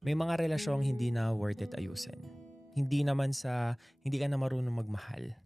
May mga relasyong hindi na worth it ayusin. Hindi naman sa hindi ka na marunong magmahal,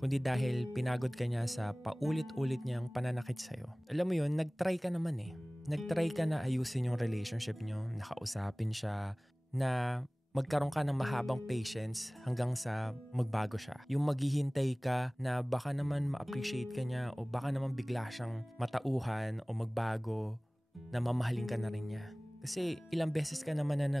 kundi dahil pinagod ka niya sa paulit-ulit niyang pananakit sa'yo. Alam mo yun, nag-try ka naman eh. Nag-try ka na ayusin yung relationship niyo, nakausapin siya, na magkaroon ka ng mahabang patience hanggang sa magbago siya. Yung maghihintay ka na baka naman ma-appreciate ka niya o baka naman bigla siyang matauhan o magbago na mamahalin ka na rin niya. Kasi ilang beses ka naman na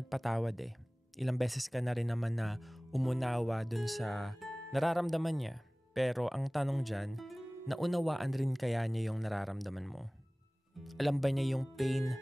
nagpatawad eh. Ilang beses ka na rin naman na umunawa dun sa nararamdaman niya. Pero ang tanong dyan, naunawaan rin kaya niya yung nararamdaman mo? Alam ba niya yung pain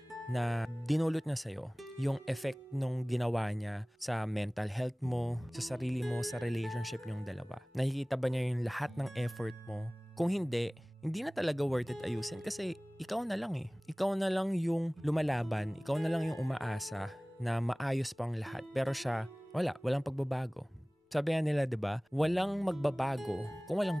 na dinulot niya sa'yo? Yung effect nung ginawa niya sa mental health mo, sa sarili mo, sa relationship niyong dalawa? Nakikita ba niya yung lahat ng effort mo? Kung hindi, hindi na talaga worth it ayusin kasi ikaw na lang eh. Ikaw na lang yung lumalaban, ikaw na lang yung umaasa na maayos pang lahat. Pero siya, wala, walang pagbabago. Sabi nila, 'di ba? Walang magbabago kung walang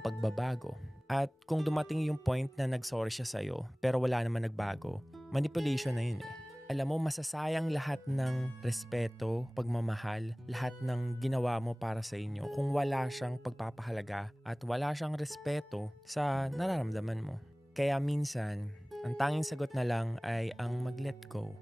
pagbabago. At kung dumating yung point na nagsorry siya sa'yo, pero wala naman nagbago, manipulation na yun eh. Alam mo, masasayang lahat ng respeto, pagmamahal, lahat ng ginawa mo para sa inyo kung wala siyang pagpapahalaga at wala siyang respeto sa nararamdaman mo. Kaya minsan, ang tanging sagot na lang ay ang mag-let go,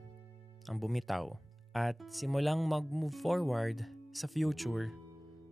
ang bumitaw, at simulang mag-move forward sa future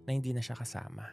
na hindi na siya kasama.